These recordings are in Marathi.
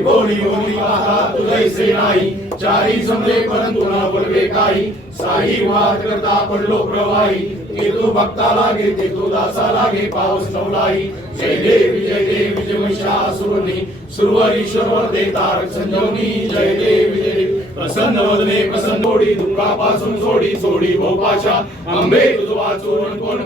जय बोली भुवनी पाहता तुझैसे नाही. चारी जमले परंतु न बोलवे काही. साई वाद करता पडलो प्रवाही. ते तू भक्ता लागे ते तू दासा लागे पाऊस नवलाई जय देव जय देव जय महिषासुरनी सुरवर ईश्वर दे तारक संजीवनी जय देव जय देव प्रसन्न वदने प्रसन्न ओढी दुःखापासून सोडी सोडी भोपाशा. अंबे तुझ वाचून कोण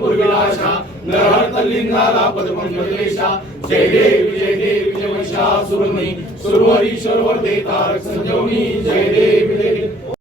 पूर्विलाशा? नरहर तल्लिंगाला पदपंकलेशा जय देव जय महिषासुरमयी सुरवरी सरोवर देतारक संजोनी जय देव।